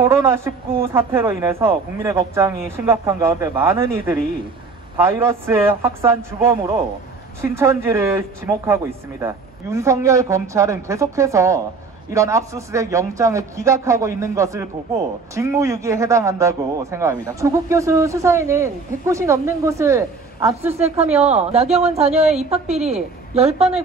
코로나19 사태로 인해서 국민의 걱정이 심각한 가운데 많은 이들이 바이러스의 확산 주범으로 신천지를 지목하고 있습니다. 윤석열 검찰은 계속해서 이런 압수수색 영장을 기각하고 있는 것을 보고 직무유기에 해당한다고 생각합니다. 조국 교수 수사에는 100곳이 넘는 곳을 압수수색하며 나경원 자녀의 입학비리 10번을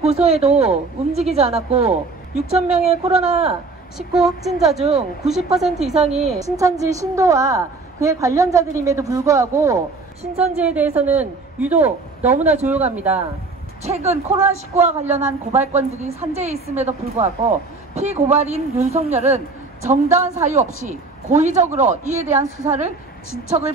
고소해도 움직이지 않았고 6천명의 코로나 19 확진자 중 90% 이상이 신천지 신도와 그의 관련자들임에도 불구하고 신천지에 대해서는 유독 너무나 조용합니다. 최근 코로나19와 관련한 고발 건들이 산재해 있음에도 불구하고 피고발인 윤석열은 정당한 사유 없이 고의적으로 이에 대한 수사를 진척을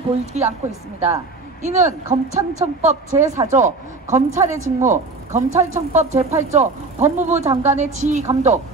보이지 않고 있습니다. 이는 검찰청법 제4조 검찰의 직무, 검찰청법 제8조 법무부 장관의 지휘 감독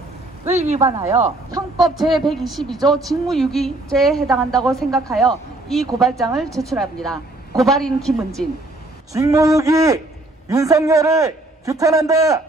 을 위반하여 형법 제122조 직무유기죄에 해당한다고 생각하여 이 고발장을 제출합니다. 고발인 김은진 직무유기 윤석열을 규탄한다.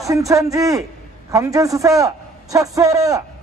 신천지 강제수사 착수하라.